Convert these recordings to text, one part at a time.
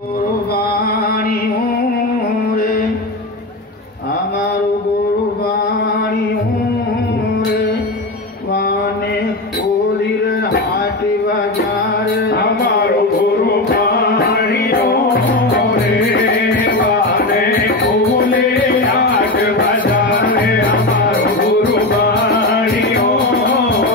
Oh, wow.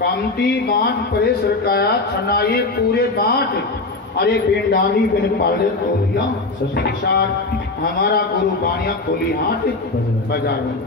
कामती बांट परे सरकाया छनाए पूरे बांट। अरे पिंडानी बिन पाले तोलिया। सुशिक्षार हमारा गुरु बाणिया खोली हाथ। बाज़ार में।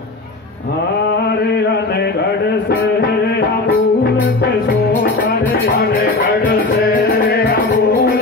हरे हरे गढ़ से हरे अबूल के सो हरे हरे गढ़ से हरे अबूल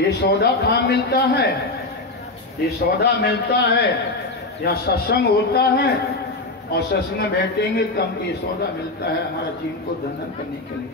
ये सौदा कहाँ मिलता है, ये सौदा मिलता है, यहाँ सत्संग होता है, और सत्संग में बैठेंगे तो हमको ये सौदा मिलता है हमारा जीवन को धंधन करने के लिए।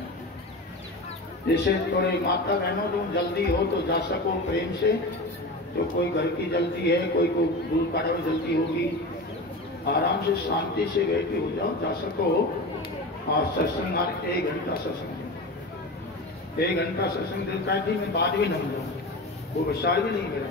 जैसे थोड़े माता बहनों, तुम जल्दी हो तो जा सको प्रेम से तो कोई घर की जल्दी है, कोई को दूर काटा में जल्दी होगी। आराम से, शांति से बैठे हो जाओ, जा सको, और सत्संग एक घंटा सत्संग। एक घंटा सत्संग देता है कि मैं बाद भी नहीं जाऊँ वो विचार भी नहीं मेरा।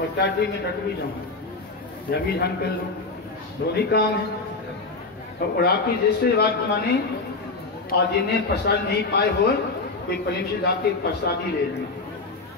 और चाटी में डट भी जाऊँ यह भी ध्यान कर लो। दोनों काम है। तो उड़ा की जैसे बात माने और जिन्हें प्रसाद नहीं पाए हो कोई प्रेम से जाके प्रसादी ले लेना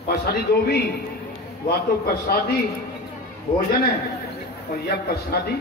प्रसादी दो भी, वह तो प्रसादी भोजन है, और यह प्रसादी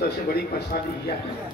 सबसे बड़ी प्रसादी यह है।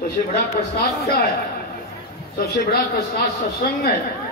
सबसे बड़ा प्रसाद क्या है? सबसे बड़ा प्रसाद सत्संग है।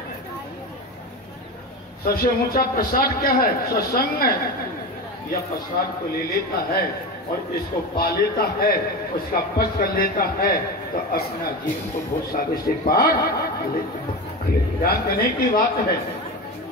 सबसे ऊँचा प्रसाद क्या है? सत्संग है। यह प्रसाद को ले लेता है और इसको पा लेता है, उसका पच कर लेता है तो अपना जीवन को बहुत सारे से पार कर लेता ध्यान देने की बात है,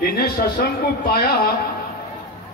जिन्हें सत्संग को पाया,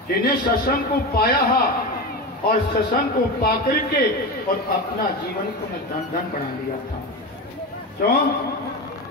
जिन्हें सत्संग को पाया और सत्संग को पा करके और अपना जीवन को मैं धन धन बना लिया था। क्यों?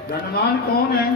धनवान कौन है?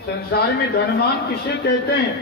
संसार में धनवान किसे कहते हैं?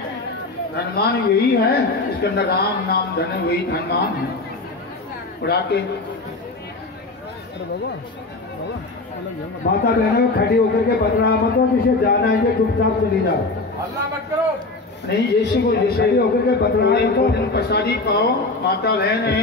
धनवान यही है इसके अंदर राम नाम धन वही धनवान है। उड़ा के माता बहनों खड़ी होकर के बदला मत हो जिसे जाना है चुपचाप चली जाओ। करो। नहीं जैसे को जैसे होकर के मत हो। भोजन प्रसादी पाओ माता बहन है।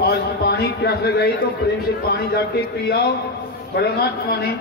और पानी प्यास लगाई तो प्रेम से पानी जाके पियाओ परमात्मा ने।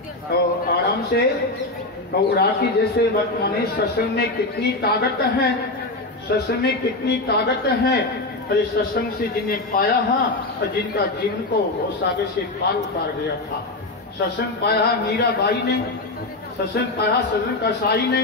तो आराम से तो की जैसे वर्तमान सत्संग में कितनी ताकत है, सत्संग में कितनी ताकत है अरे सत्संग से जिन्हें पाया है और जिनका जीवन को वो सागर से पार उतार गया था। सत्संग पाया है मीराबाई ने, सत्संग पाया सदन कसाई ने,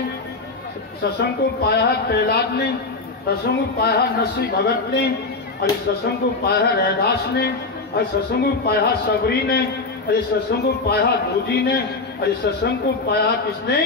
सत्संग को पाया है प्रहलाद ने, सत्संग को पाया है नरसिंह भगत ने इस सत्संग को पाया है रैदास ने, और सत्संग को पाया है सबरी ने इस सत्संग को पाया है दूजी ने इस सत्संग को पाया किसने?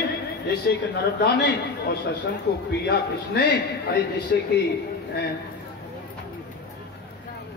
जैसे कि नर्मदा ने और सत्संग को पिया किसने? अरे जैसे कि अ,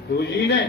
दूजी ने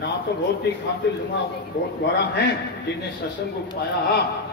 ना तो बहुत ही खातिर लुमा बहुत बड़ा है जिन्हें सत्संग को पाया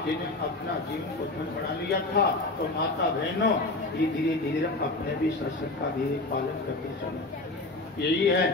जिन्हें अपना जीवन को धन बना लिया था। तो माता बहनों ये धीरे धीरे अपने भी सत्संग का धीरे पालन करते चलो। यही है।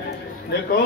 देखो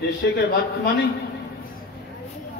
जैसे के वर्तमान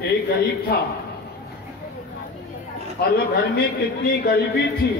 एक गरीब था। और वह घर में कितनी गरीबी थी।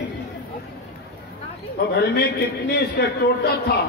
वह घर में कितनी इसका टोटा था।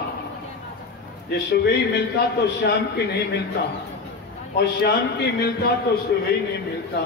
ये सुबह ही मिलता तो शाम की नहीं मिलता। और शाम की मिलता तो सुबह ही नहीं मिलता।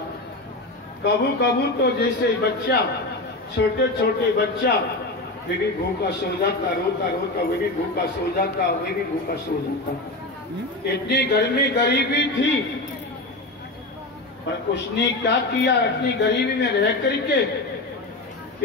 कबू कबू तो जैसे बच्चा छोटे छोटे बच्चा, वे भी भूखा सो जाता, रोता रोता, वे भी भूखा सो जाता, वे भी भूखा सो जाता। इतनी गर्मी गरीबी थी। पर उसने क्या किया इतनी गरीबी में रह करके?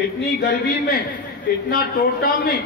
इतनी गरीबी में, इतना टोटा में,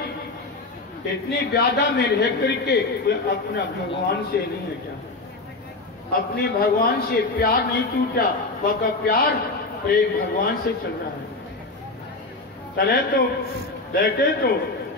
इतनी व्यादा में रह करके वे अपना भगवान से नहीं हटा। अपने भगवान से प्यार नहीं टूटा, वह प्यार प्रेम भगवान से चल रहा है। चले तो बैठे तो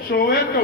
सोए तो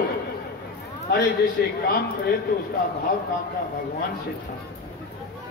अरे जैसे काम करे तो उसका भाव काम का भगवान से था।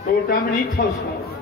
टोटा में नहीं था उसका।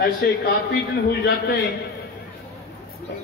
ऐसे काफ़ी दिन हो जाते हैं।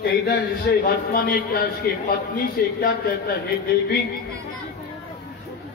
एकदम जैसे वर्तमान क्या उसकी पत्नी से क्या कहता है देवी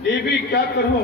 देवी, क्या करूँ?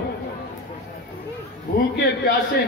भूखे प्यासे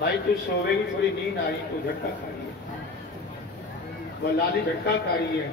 भाई, तू सोवेगी थोड़ी नींद आ रही तो झटका खा रही है। वो लाली झटका खा रही है,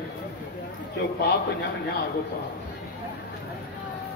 जो पाप यहाँ यहाँ आगो पाप।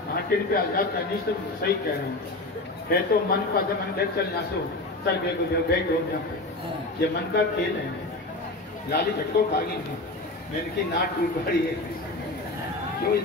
मार्केट पे आज़ाद करनी तो सही कह रहे हैं। है तो मन का तो मन देख चल ना सो बैठ हो गया। ये मन का खेल है। झटको मैंने की टूट पड़ी है। क्यों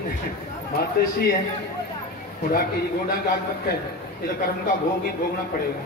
बात तो ऐसी है। के गोडा का है? तो कर्म का भोग ही भोगना पड़ेगा।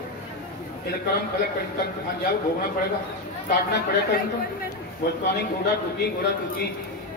तो कर्म कर कहाँ जाओ, भोगना पड़ेगा। काटना पड़ेगा वर्तमान घोड़ा टूटी घोड़ा टूटी।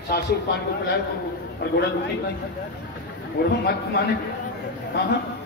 सासू पान को पिलाया तो और घोड़ा टूटी नहीं। घोड़ा मत माने। हाँ हाँ।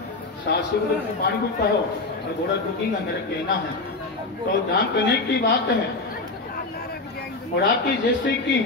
को पानी को कहो और घोड़ा टूटेगा मेरा कहना है। तो ध्यान करने की बात है। मुराकी जैसे कि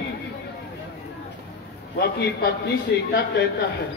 वह की पत्नी से क्या कहता है,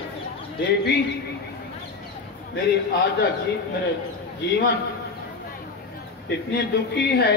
देवी, मेरी आजा जी, मेरे जीवन इतने दुखी है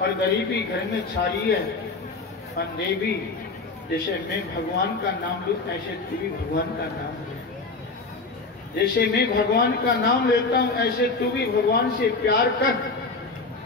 और गरीबी घर में छाई है। और देवी, जैसे मैं भगवान का नाम लू, ऐसे तू भी भगवान का नाम जैसे मैं भगवान का नाम लेता हूँ, ऐसे तू भी भगवान से प्यार कर।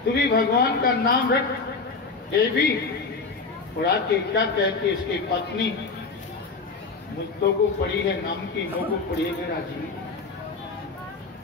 तू भी भगवान का नाम रख। देवी और के क्या कहती इसकी पत्नी? मुझको को पड़ी है नाम की नो को पड़ी है मेरा जी।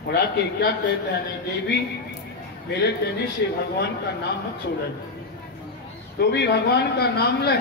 और आके क्या कहते हैं देवी, मेरे कहने से भगवान का नाम मत छोड़। तू भी भगवान का नाम ले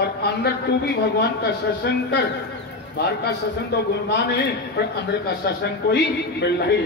और अंदर तू भी भगवान का सत्संग कर। बाहर का सत्संग तो गुणमान है पर अंदर का सत्संग को ही मिलना ही।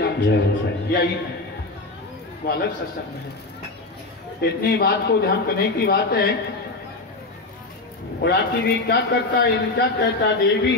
यही वो अलग सत्संग है। इतनी बात को ध्यान करने की बात है। और आपकी भी क्या करता है क्या कहता है देवी?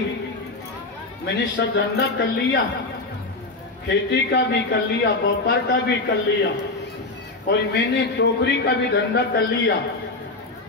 मैंने सब धंधा कर लिया खेती का भी कर लिया व्यापार का भी कर लिया और मैंने टोकरी का भी धंधा कर लिया।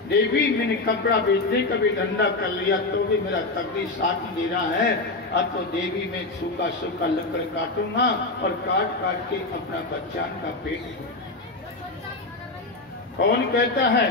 देवी मैंने कपड़ा बेचने का भी धंधा कर लिया तो भी मेरा तकलीफ़ साथ दे रहा है। अब तो देवी मैं सूखा सूखा लकड़ काटूँगा और काट काट के अपना बच्चान का पेट कौन कहता है?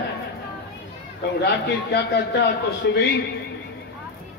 तो राकेश क्या करता है? तो सुबह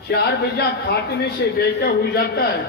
चार बजा खात्मे से बेटा हो जाता है।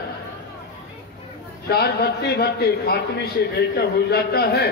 चार बत्ते बत्ते खात्मे से बेटा हो जाता है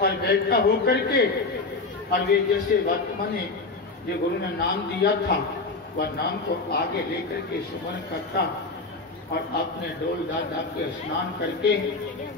और बेटा होकर के और वे जैसे वर्तमान जो गुरु ने नाम दिया था वह नाम को आगे लेकर के सुमन करता और अपने डोल दादा के स्नान करके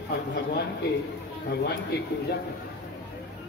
और भगवान के भगवान की पूजा करता।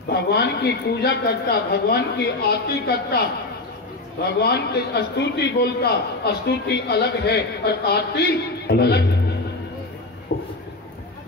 भगवान की पूजा करता भगवान की आरती करता भगवान की स्तुति बोलता स्तुति अलग है और आरती अलग है।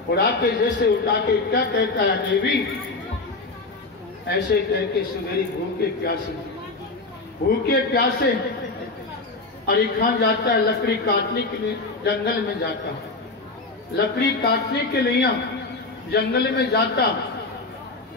उड़ा के जैसे उठा के क्या कहता है देवी ऐसे कह के सुमेरी भूखे प्यासे। भूखे प्यासे। एक खान जाता है लकड़ी काटने के लिए, जंगल में जाता। लकड़ी काटने के लिए जंगल में जाता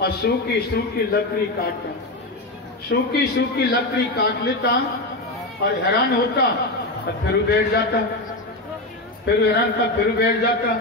और सूखी सूखी लकड़ी काटता। सूखी सूखी लकड़ी काट लेता और हैरान होता और फिर बैठ जाता। फिर हैरान था फिर बैठ जाता।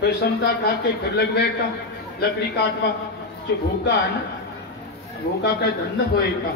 फिर समता खा के फिर लग बैठा, लकड़ी काटवा। भूखा है ना, भूखा का धंधा होएगा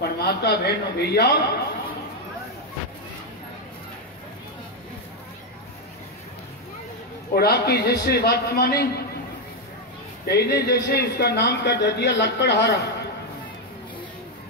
पर माता बहन भैया। और आपकी जैसे बात माने, पहले जैसे उसका नाम कर दे दिया लक्कड़हारा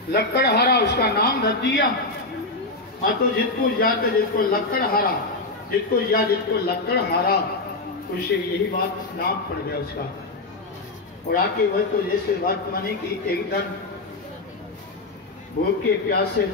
लक्कड़हारा उसका नाम धर दिया हाँ तो जिसको याद है, जिसको लक्कड़हारा जिसको याद जिसको लक्कड़हारा उसे यही बात नाम पड़ गया उसका। और आके वह तो जैसे बात मानी कि एकदम भूखे प्यासे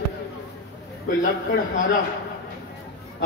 कोई लकड़ हारा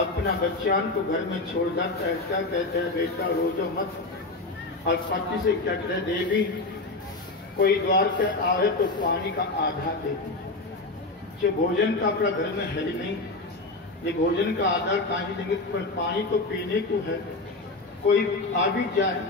अपना बच्चान को घर में छोड़ है। क्या कहते हैं, बेटा, रोजो मत। और पति से क्या कहते देवी, कोई द्वार से आए तो पानी का आधा दे जो भोजन का अपना घर में है ही नहीं, ये भोजन का आधार कहीं देंगे, पर पानी तो पीने को है। कोई आ भी जाए,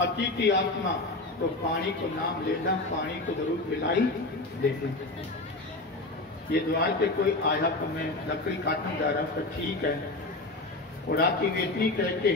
अतिथि आत्मा तो पानी को नाम लेना, पानी को ज़रूर पिलाई देते ये द्वार पे कोई आया तो मैं लकड़ी काटने जा रहा तो ठीक है। और आपकी बेटी कह के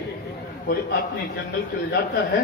और अपने जंगल चल जाता है,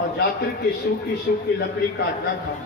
और जाकर के सूखी सूखी लकड़ी काट रहा था।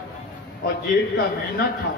और जेठ का महीना था,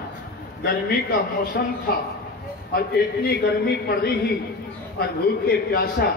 गर्मी का मौसम था, और इतनी गर्मी पड़ रही और भूखे प्यासा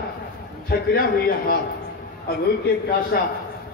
थकरा हुआ हाथ, और भूखे प्यासा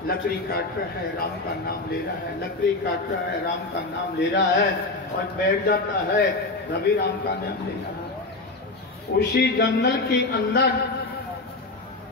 लकड़ी काट रहा है, राम का नाम ले रहा है। लकड़ी काट रहा है, राम का नाम ले रहा है और बैठ जाता है। रवि राम का नाम ले रहा है। उसी जंगल के अंदर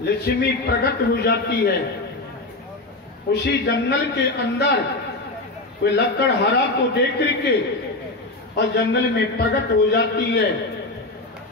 लक्ष्मी प्रकट हो जाती है। उसी जंगल के अंदर कोई लक्कड़ हरा को देख के और जंगल में प्रकट हो जाती है।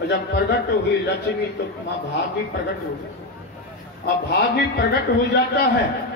और जब प्रकट हुई लक्ष्मी तो माँ भाग भी प्रकट हो जाती और भाग भी प्रकट हो जाता है।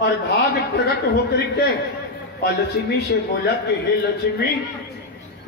और भाग प्रकट होकर के और लक्ष्मी से बोला कि, हे लक्ष्मी,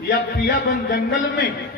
या पिया बन जंगल में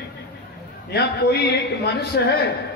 यहाँ कोई एक मनुष्य है?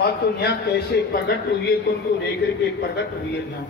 और तो यहाँ कैसे प्रकट हुई है? तुमको देख के प्रकट हुई है यहाँ।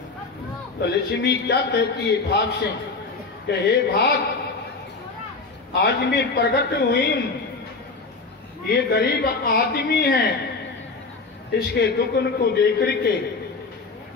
तो लक्ष्मी क्या कहती है भाग से? कि, हे भाग, आज मैं प्रकट हुई ये गरीब आदमी है। इसके दुख को देख करके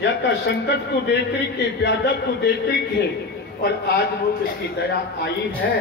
या का संकट को देख करके व्याधक को देख करके और आज वो इसकी दया आई है,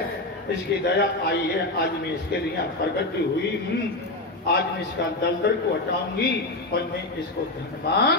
इसकी दया आई है, आज मैं इसके लिए प्रगति हुई हूँ, आज मैं इसका दलदल को हटाऊँगी और मैं इसको धनवान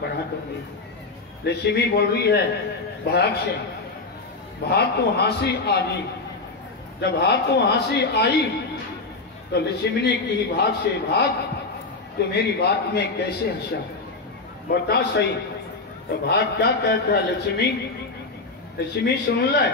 बढ़ा दूँगी। लक्ष्मी बोल रही है, भाग से, भाग को हँसी आ गई जब भाग को हँसी आई तो लक्ष्मी ने की भाग से भाग तो मेरी बात में कैसे हंसा? बता सही। तो भाग क्या कहता है लक्ष्मी? लक्ष्मी सुन ले।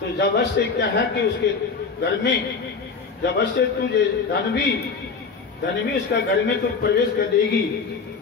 तो जब से क्या है कि उसके घर में जब से तुझे धन भी धन भी उसका घर में तू प्रवेश कर देगी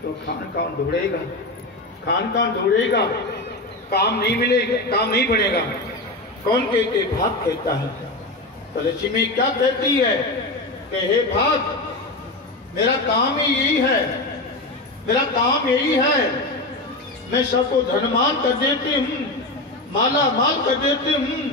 तो खान कौन ढूंढेगा? खान कान ढूंढेगा? काम नहीं मिलेगा, काम नहीं बनेगा। कौन कहते, भाग कहता है। तो लक्ष्मी क्या कहती है? कि हे भाग। मेरा काम ही यही है। मेरा काम यही है। मैं सबको धनमान कर देती हूँ, माला माल कर देती हूँ,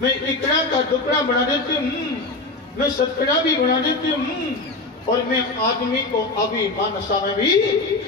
मैं इकड़ा का टुकड़ा बना देती हूँ, मैं सतकड़ा भी बना देती हूँ और मैं आदमी को अभी मानसा में भी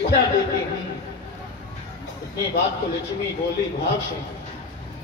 बढ़ा देती हूँ। इतनी बात तो लक्ष्मी बोली, भाग से।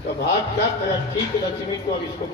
तो भाग क्या करा? ठीक लक्ष्मी को अब इसको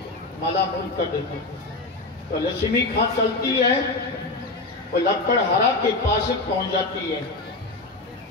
माला मूल कर देती हूँ। तो लक्ष्मी खा चलती है वो लकड़हारा के पास पहुँच जाती है।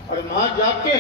और वहाँ जाके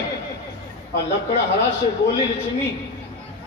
और लकड़हारा से बोली लक्ष्मी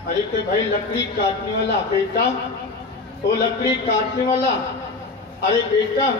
अरे के भाई लकड़ी काटने वाला, बेटा, वो लकड़ी काटने वाला, अरे बेटा,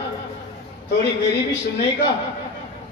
थोड़ी मेरी भी सुनेगा?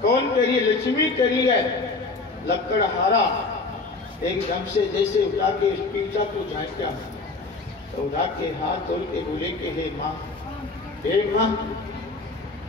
कौन करी है लक्ष्मी करी है लकड़हारा एकदम से जैसे उठा के पीछा को झांका तो उठा के हाथ धोल के बोले के, हे माँ हे माँ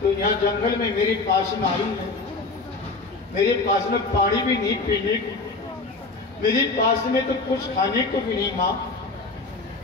तो यहाँ जंगल में मेरे पास में आई है। मेरे पास में पानी भी नहीं पीने को। मेरे पास में तो कुछ खाने को भी नहीं, माँ।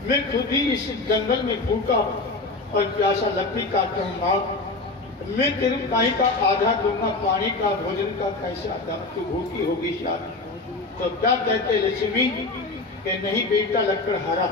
मैं खुद ही इस जंगल में भूखा और प्यासा लकड़ी काटता हूँ, माँ। मैं तेरे काई का आधा दूँगा पानी का भोजन का कैसे आधा तू भूखी होगी शायद। तो क्या कहते लक्ष्मी कि नहीं बेटा लकड़ हरा?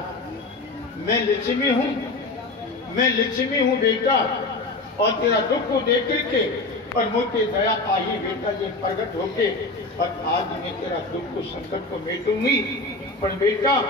मैं लक्ष्मी हूँ। मैं लक्ष्मी हूँ बेटा। और तेरा दुख को देख करके और मुझे दया आई बेटा ये प्रकट होके और आज मैं तेरा दुख को संकट को मेटूँगी। पर बेटा,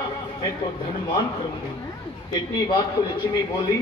मैं तो धनमान करूँगी। इतनी बात तो लक्ष्मी बोली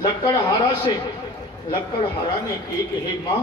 लकड़हारा से लकड़हारा ने की कि हे माँ,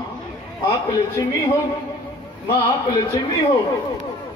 आप लक्ष्मी हो, माँ आप लक्ष्मी हो।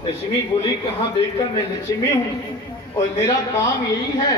लक्ष्मी बोली कि हाँ बेटा मैं लक्ष्मी हूँ? और मेरा काम यही है,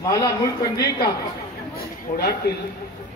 माला मूल करने का। के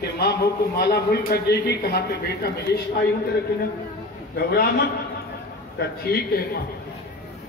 कि माँ वो को माला मूल कर देगी कहा पे बेटा मैं इश्क आई हूँ तेरे किना घबरा मत तो ठीक है माँ।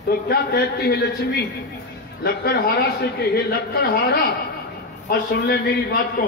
तो क्या कहती है लक्ष्मी? लक्कर हारा से कि, हे लक्कड़हारा और सुन ले मेरी बात को।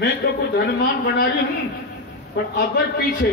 मैं तो को धनमान बना रही हूँ, पर अगर पीछे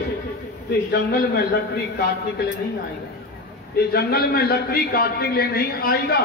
तो इस जंगल में लकड़ी काटने के लिए नहीं आएगा। इस जंगल में लकड़ी काटने के लिए नहीं आएगा।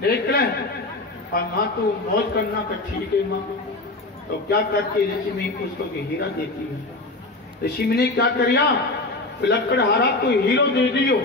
देख रहे और माँ तो मौज करना का ठीक है माँ। तो क्या करती है लक्ष्मी उसको के हीरा देती है? लक्ष्मी ने क्या करिया? लकड़हारा को हीरो दे दियो।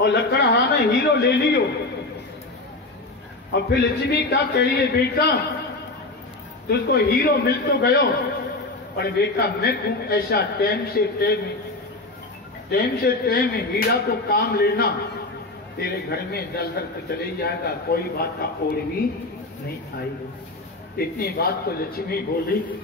और लकड़हारा ने हीरो ले लियो। और फिर लक्ष्मी क्या करी है, बेटा? तुझको हीरो मिल तो गयो, पर बेटा मैं तू ऐसा टाइम से टाइम टाइम से टाइम हीरा को काम लेना, तेरे घर में जल दल तो चले जाएगा, कोई बात का और भी नहीं आएगी। इतनी बात तो लक्ष्मी बोली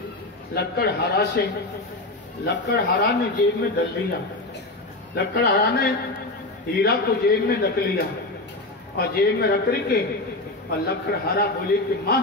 लक्कड़हारा से लक्कड़हारा ने जेब में डल लिया। लक्कड़हारा ने हीरा को जेब में रख लिया। और जेब में रख के और लक्कड़हारा बोले कि, माँ,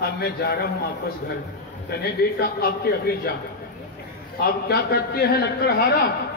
अब मैं जा रहा हूँ वापस घर। कहने, बेटा अब के अभी जा। अब क्या करते हैं लक्कड़हारा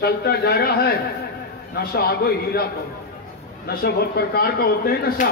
चलता जा रहा है। नशा आगो हीरा को। नशा बहुत प्रकार का होते हैं नशा।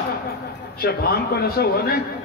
भाँग को नशा हो ना?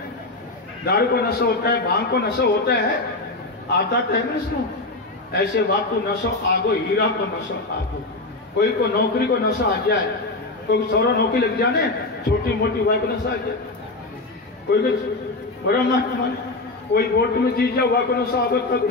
दारू को नशा होता है, भाँग को नशा होता है, आता तो है ना इसको ऐसे बात को नशो आगो, हीरा को नशो आगो। कोई को नौकरी को नशा आ जाए कोई सौरा नौकरी लग जाने, छोटी मोटी वाई को नशा आ जाए। कोई को बड़ा मार कोई वोट में जीत जाओ वह को नशा आगो तक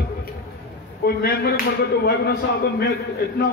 कोई मेंबर बन गए तो वह को साहब मैं इतना।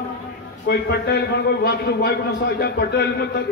कोई पटेल बन गए वह तो को साहब पटेल में तक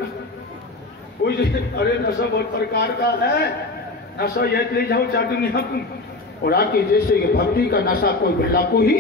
कोई अरे नशा बहुत प्रकार का है। नशा ये ले जाओ चाटू नहीं हक। और आके जैसे कि भक्ति का नशा कोई बिल्ला को ही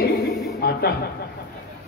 आता है।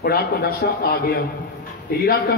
और आपको नशा आ गया। हीरा का,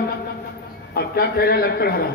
अब क्या कह रहा लक्कड़ हरा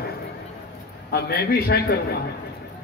अब मैं भी ऐसा करूँगा।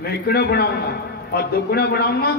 मैं इकड़ा बनाऊँगा और दुगुना बनाऊँगा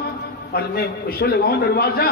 और मैं उसको लगाऊ दरवाज़ा।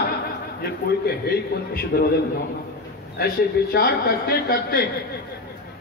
ये कोई के है ही कौन उसको दरवाज़ा लगाऊँगा? ऐसे विचार करते करते,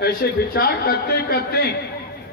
ऐसे विचार करते करते,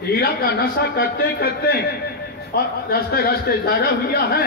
हीरा का नशा करते करते और रास्ते रास्ते जारा हुआ है।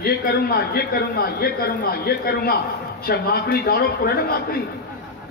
ये करूँगा ये करूँगा ये करूँगा ये करूँगा। अच्छा माकड़ी दाड़ो पूरे ना माकड़ी?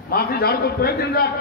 माकड़ी दाड़ो तो पूरे दिन रात,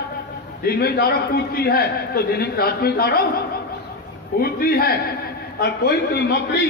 दिन में दाड़ो कूदती है तो दिन रात में दाड़ो कूदती है। और कोई कोई मकड़ी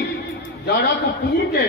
जाड़ा को पूर के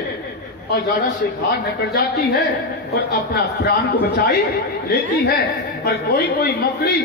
और जाड़ा से बाहर निकल जाती है और अपना प्राण को बचाई लेती है। पर कोई कोई मकड़ी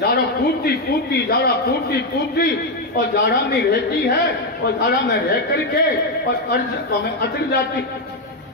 जाड़ा कूदती कूदती जाड़ा कूदती कूदती और जाड़ा में रहती है और जाड़ा में रह करके और अर्ज़ तो में अटक जाती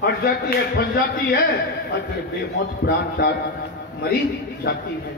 अट जाती है, फंस जाती है और फिर बेमौत प्राण साथ मरी जाती है।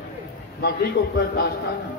मकड़ी के ऊपर दास्तान है।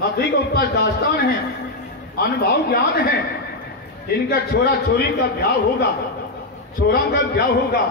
मकड़ी के ऊपर दास्तान है। अनुभव ज्ञान है। इनका छोरा छोरी का ब्याह होगा, छोरा का ब्याह होगा,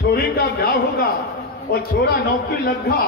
छोरी का ब्याह होगा और छोरा नौकरी लगा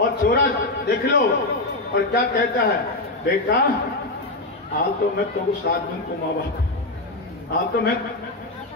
और छोरा देख लो और क्या कहता है, बेटा आज तो मैं तो सात दिन को माँ बाप आज तो मैं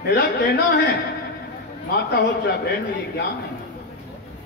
मेरा कहना है, माता हो चाहे बहन, ये ज्ञान है।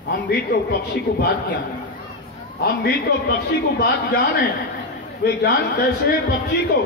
हम भी तो पक्षी को बात ज्ञान है। हम भी तो पक्षी को बात ज्ञान है। वे ज्ञान कैसे है पक्षी को?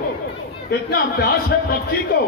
कितना अभ्यास है पक्षी को?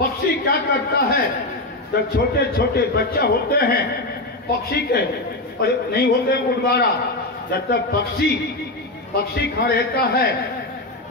पक्षी क्या करता है? जब छोटे छोटे बच्चे होते हैं, पक्षी के और नहीं होते उड़वाड़ा जब तक पक्षी पक्षी खा रहता है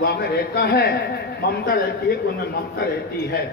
वहाँ में रहता है, ममता रहती है, उनमें ममता रहती है।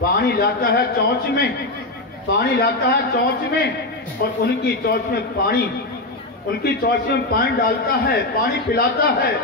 पानी लाता है चौंच में, पानी लाता है चौंच में, और उनकी चौंच में पानी, उनकी चौंच में पानी डालता है, पानी पिलाता है,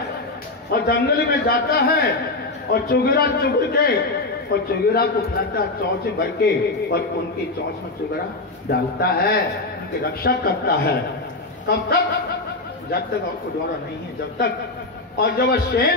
और जंगल में जाता है, और चुगरा चुग के, और चुगरा को खिलाता है चौंच भर के, और उनकी चौंच में चुगरा डालता है, उनकी रक्षा करता है। कब तक? जब तक आपको द्वारा नहीं है, जब तक और जब शेर,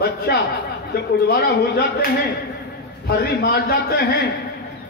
बच्चा जब उड़वाड़ा हो जाते हैं फर्री मार जाते हैं,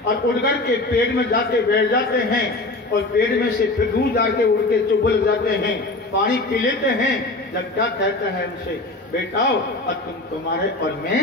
और उड़कर के पेड़ में जाके बैठ जाते हैं, और पेड़ में से फिर जाके उड़ के चुभल जाते हैं, पानी पी लेते हैं, जब क्या कहता है उनसे बेटाओ और तुम तुम्हारे और मैं।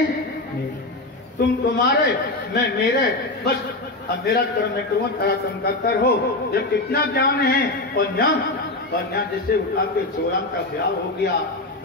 तुम तुम्हारे, मैं मेरे बस, अब मेरा कर्म मैं करूँ तेरा कर्म करता रहो जब कितना ज्ञान है, और न्याय और न्याय जिससे उठा के छोरा का ब्याह हो गया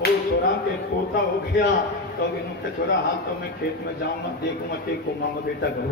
वो छोरा के पोता हो गया तो नुकते छोरा हाथ तो मैं खेत में जाऊँगा देखूँगा देखो मांगा बेटा घर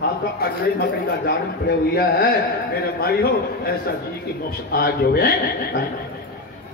हाथ तो अगले मकड़ी का झाड़ पड़े हुआ है, मेरे भाई हो ऐसा जी की मोक्ष आज है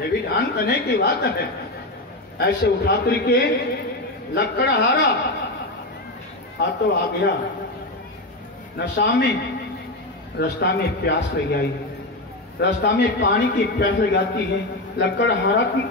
ये भी ध्यान करने की बात है। ऐसे उठा करके लकड़ हारा, हाथ तो आ गया। नशा में, रास्ता में प्यास लग आई रास्ता में पानी की प्यास लगाती है। लकड़ हारा की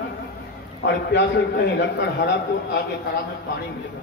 और प्यास कहीं है हरा तो आगे तालाब में पानी मिलेगा।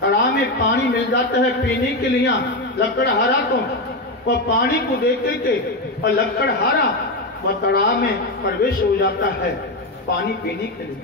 तालाब में पानी मिल जाता है पीने के लिए। लकड़ हरा को वह पानी को देख के और लकड़ हरा वह तालाब में प्रवेश हो जाता है पानी पीने के लिए।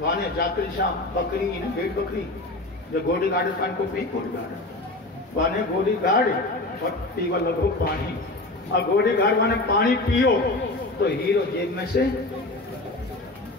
वहाँ जाकर शाम बकरी न भेड़ बकरी, जो घोड़ी गाड़े पानी को पी गाड़ी। वाने घोड़ी गाड़े और पीवा लगो पानी। और घोड़ी गाड़ी वाने पानी पियो तो हीरो जेब में से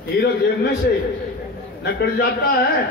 हीरो जेब में से निकल जाता है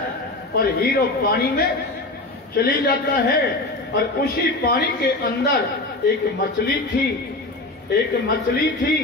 और हीरो पानी में चली जाता है और उसी पानी के अंदर एक मछली थी, एक मछली थी,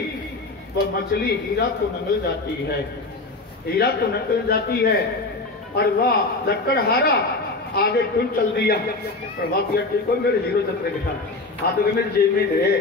वह मछली हीरा को निकल जाती है, हीरा को निकल जाती है और वह लक्कड़ हारा आगे क्यों चल दिया? वह किया ठीक हो मेरे हीरो जब गया हाँ तो मेरे जेब में रहे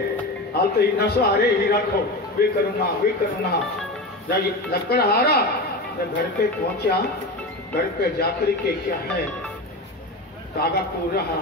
हाल तो नशा रहे हीरा को, वे करूँगा वे करूँगा जब लक्कड़ हारा मैं घर पे पहुँचा, घर पे जाकर के क्या है? कागा पूर रहा,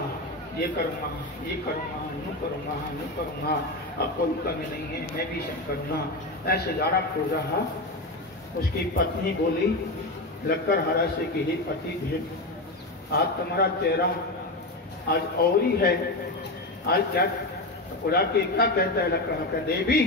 ये करूँगा ये करूँगा यूँ करूँगा यूँ करूँगा अब कोई कमी नहीं है, मैं भी सब करूँगा ऐसे गाड़ा पूर रहा, उसकी पत्नी बोली, लक्कड़ हरा से कि ही पति भेद आज तुम्हारा चेहरा आज और ही है। आज क्या उड़ा के क्या कहता है लकड़ा का देवी?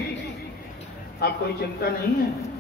आप कोई चिंता नहीं है?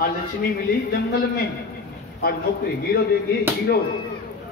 आज लक्ष्मी मिली जंगल में। और नौकरी हीरो देगी हीरो।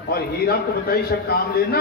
और हीरा को बताई सब काम लेना।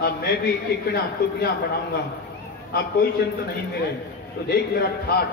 अब मैं भी इकना टुकड़ियाँ बनाऊँगा। अब कोई चिंता नहीं मेरे तो देख मेरा ठाट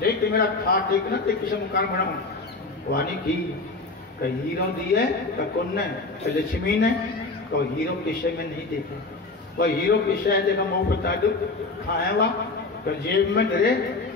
देख मेरा ठाट देखना ते किसी मकान बनाऊँ? वानी की का हीरो दिए का कौन ने? का लक्ष्मी ने। तो हीरो किसे में नहीं देखा। वह हीरो है, देखा मुँह बता दो। खाए तो जेब में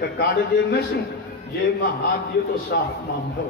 का कार्ड जेब में सु। जेब में हाथ तो साफ़ मामलो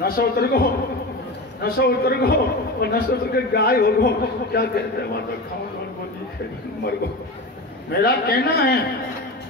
नशा उतर गो, नशा उतर गो, और नशा उतर के गाय हो गो। क्या कहते हैं वहाँ तो खाओ मर गो। मेरा कहना है,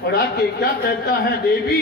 और आके क्या कहता है, देवी?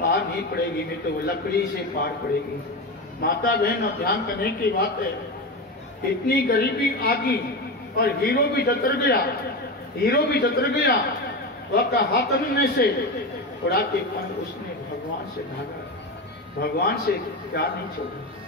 पार नहीं पड़ेगी, नहीं तो लकड़ी से पार पड़ेगी। माता, बहन और ध्यान करने की बात है, इतनी गरीबी आ गई और हीरो भी जतर गया, हीरो भी जतर गया वह का हाथन में से। उड़ा के पर उसने भगवान से भागा। भगवान से प्यार नहीं छोड़ा।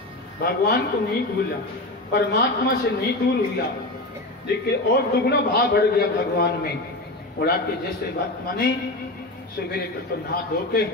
भगवान को नहीं भूला। परमात्मा से नहीं दूर हुआ। देखिए और दुगना भाव बढ़ गया भगवान में। उड़ा के जैसे बात माने सवेरे तक तो नहा धोके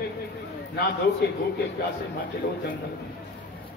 ना धो के भूखे प्यासे माँ चलो जंगल में।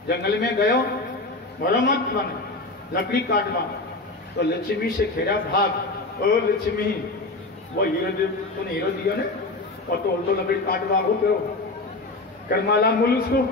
जंगल में गयो बड़ो मत मन, लकड़ी काटवा। तो लक्ष्मी से खेरा भाग, ओ लक्ष्मी। वो ने और तो तो हो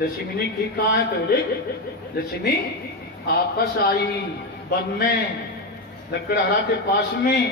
लक्ष्मी ने कहा है तो लक्ष्मी, आपस आई वन में लकड़हारा के पास में,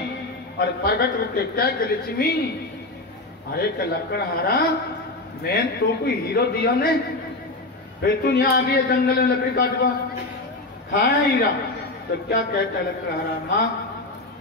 और क्या कि, लक्ष्मी, अरे लकड़हारा मैं तो कोई हीरो दिया ने फिर तू यहाँ आ गई है जंगल में लकड़ी काटवा खाया हीरा? तो क्या कहता है लकड़हारा माँ,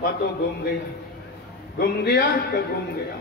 पतो गुम गया। गुम गया का गुम गया?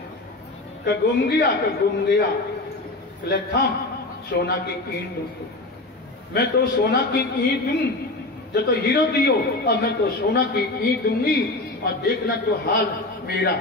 का गुम गया का गुम गया? बोले सोना की ईंट मैं तो सोना की ईंट दूँ जब तो हीरो दियो अब मैं तो सोना की ईंट दूँगी, और देखना तो हाल मेरा।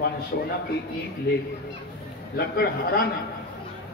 मैंने सोना की ईंट ले। लकड़ हारा ने,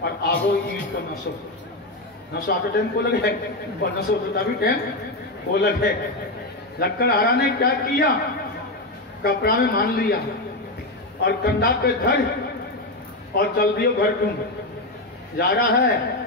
और आगो ईंट का नसो। नसो आते टाइम को लगे, और नसो तो तभी टाइम को लगे। लकड़ हारा ने क्या किया? कपड़ा में मान लिया और कंधा पे धर और चल दियो घर तुम। जा रहा है।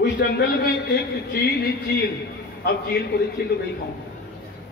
उस जंगल में एक चील, ही चील। अब चील को चील गई खाऊं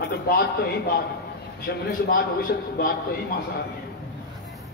अब तो बात तो ही बात शमने से बात हो सकती बात तो ही मासा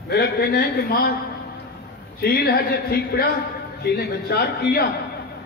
मेरा कहना है कि माँ, चील है जो ठीक पड़ा, चील ने विचार किया,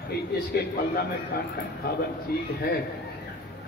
कि इसके पल्ला में कान कान खाबर चीज़ है।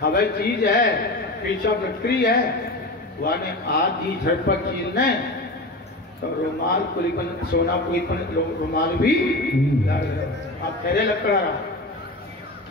खाबर चीज़ है, पीछा बटकरी है। वाने झटपट चील ने तो रुमाल पुली पन सोना पुली पन रुमाल भी आप तेरे लकड़ा रहा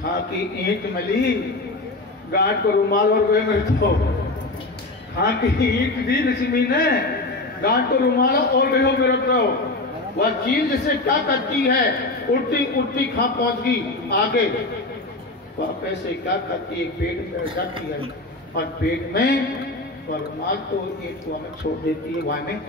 हाँ। की ईंट मली गांठ को रुमाल और गए मेरे तो हाँ की ईंट दी लक्ष्मी ने गांठ को रुमाल और गए हो मेरे तो वह चील जैसे क्या करती है, उड़ती उड़ती खा पहुँच गई आगे। वह पैसे क्या करती है, पेट में जाती है। और पेट में वह रुमाल तो एक को हमें छोड़ देती है, वहाँ में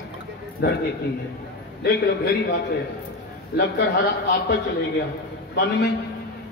धर देती है। देख लो, गहरी बात है। लगकर हरा आपस चले गया। वन में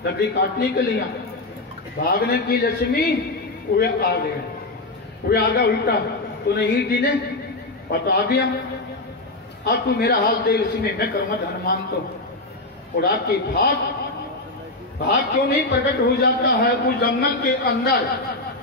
लकड़ी काटने के लिए भागने की लक्ष्मी वे आ गए। वे आ गया उल्टा। तूने ही दी ने और तो आ गया अब तू मेरा हाल दे लक्ष्मी मैं करूँगा हनुमान तो उड़ा के भाग भाग क्यों नहीं प्रकट हो जाता है? उस जंगल के अंदर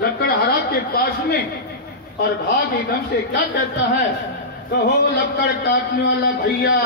लकड़हरा के पास में और भाग एकदम से क्या कहता है? कहो लकड़ काटने वाला भैया।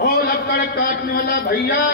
हो लकड़ काटने वाला भैया।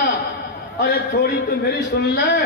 अरे, थोड़ी तो मेरी सुन ले,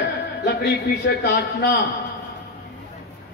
लकड़ी पीछे काटना।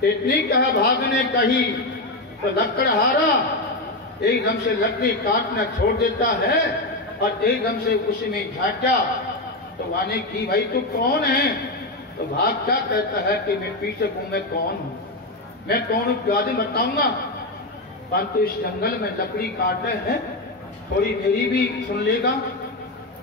इतनी कहा भागने कही तो लकड़ हारा। एकदम से लकड़ी काटना छोड़ देता है और एकदम से उसी में झांका। तो वाने की, भाई, तू कौन है? तो भाग क्या कहता है कि मैं पीछे हूँ, मैं कौन हूँ? मैं कौन हूँ बताऊँगा? परंतु इस जंगल में लकड़ी काट रहे हैं थोड़ी मेरी भी सुन लेगा?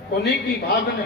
कोने की भागने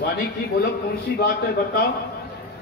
वानी की बोलो कौन सी बात है बताओ?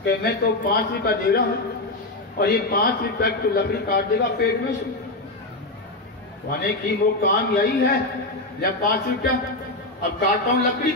कि मैं तो पाँच रुपया दे रहा हूँ, और ये पाँच रुपया तो लकड़ी काट देगा पेट में से। वाने की वो काम यही है या पाँच रुपया, अब काटता हूँ लकड़ी।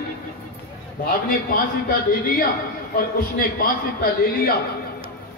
भाग ने पाँच रुपया दे दिया, और उसने पाँच रुपया ले लिया।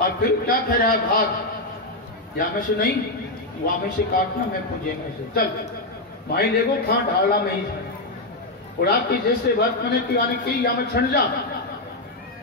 और फिर क्या कह रहा है भाग? या में से नहीं, वहाँ में से काटना मैं पूजे में से चल वहीं लेगो खा ढाला में ही और आपकी जैसे बात मैंने आने की या में छन जा।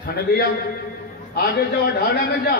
छन गया। आगे जाओ ढाला में जा।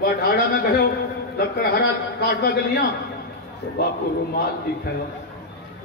वह ढाला में गयो लक्कड़ हरा काटवा के लिया। तो बापू रुमाल दिखाया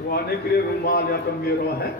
वो आने के लिए रुमाल या तो मेरा है,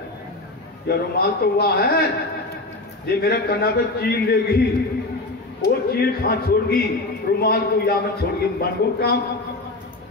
या रुमाल तो वह है। जे मेरे कन्ना पे चील लेगी वो चील खा छोड़गी, रुमाल को या में छोड़गी बन गो काम।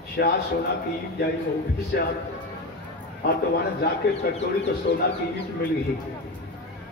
शाह सोना की ईट जाई होगी शाह और तो जाके कटोरी तो सोना की ईट मिल गई।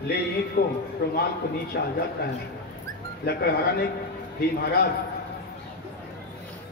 ले ईट को, रुमाल को नीचे आ जाता है। लकड़हारा ने ही महाराज,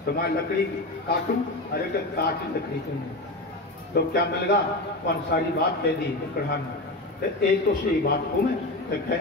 तुम्हारी लकड़ी काटू? अरे का काट लकड़ी तुमने। तो क्या मिलेगा कौन सारी बात कह दी लकड़हार ने तो एक तो सही बात को मैं देखे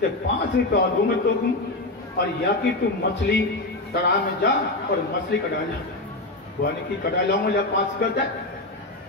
कि पाँच रुपया दू मैं तो तुम और या कि तुम मछली तरा में जा और मछली कटा जा वाने की कटा लाऊँगा या पाँच रुपया दे।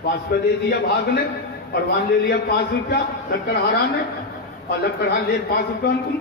पाँच रुपया दे दिया भाग ने और वहाँ ले लिया पाँच रुपया लकड़हारा ने। और लकड़हार ले पाँच रुपया तुम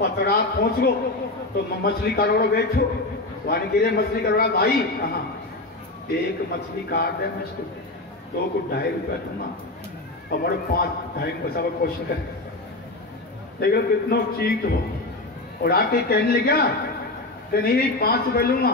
और तरा पहुँच गो। तो मछली करोड़ो बैठो। वाने गिरे मछली करोड़ा भाई। कहा एक मछली काट दे मैं तो को ढाई रुपया दूँगा। और बड़े पाँच, ढाई पैसा का क्वेश्चन कर। लेकिन कितना चीट हो। और आके कहने लगा कि नहीं नहीं, पाँच रुपये लूँगा।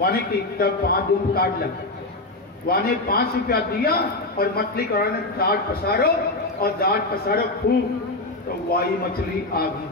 वाने की तब पाँच दो काट लग। वाने पाँच रुपया दिया और मछली कराने दाढ़ पसारो और दाढ़ पसारो खूब। तो वाई मछली आ गई।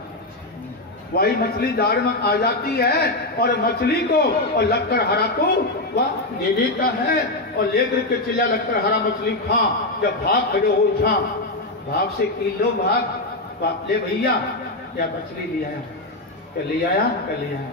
वही मछली दार में आ जाती है और मछली को और लक्कड़ हरा को वह ले देता है और लेकर के चिल्ला लक्कड़ हरा मछली खा। जब भाग खड़े हो जा। भाग से किलो भाग। ले भैया या मछली ले आया क्या ले आया क्या ले आया।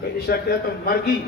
तो ऐसा क्या तो मर गई।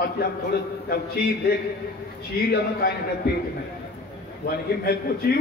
और जब थोड़े जब चीर देख। चीर या मैं काहे नहीं पेट में। वानी कि मैं को चीर,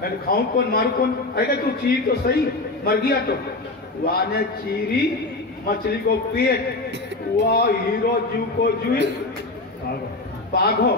मैं खाऊं कौन, मारू कौन? अरे तू चीर तो सही, मर गया तो। वाने चीरी मछली को पेट, वह हीरो जू को जुई पागो।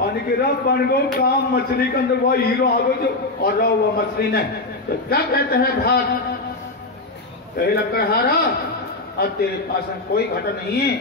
वाने के रब बन गो काम मछली के अंदर, वह हीरो आ आगो जो, और रहो वह मछली नहीं। तो क्या कहते हैं भाग? कहे लकड़हारा अब तेरे पास में कोई घटा नहीं है।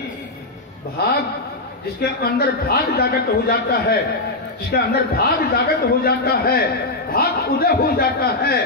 भाग जिसके अंदर भाग जागृत हो जाता है जिसके अंदर भाग जागृत हो जाता है भाग उदय हो जाता है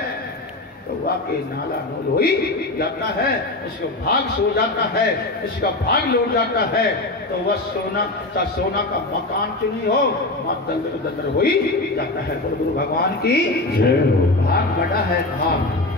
तो वाकई नाला नूल हो ही जाता है इसका भाग सो जाता है इसका भाग लौट जाता है तो वह सोना चा सोना का मकान क्यों नहीं हो वहाँ दलदल दलदल हो ही जाता है। गुरु भगवान की जय हो। भाग बड़ा है भाग।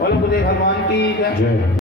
बोलो गुरुदेव भगवान की जय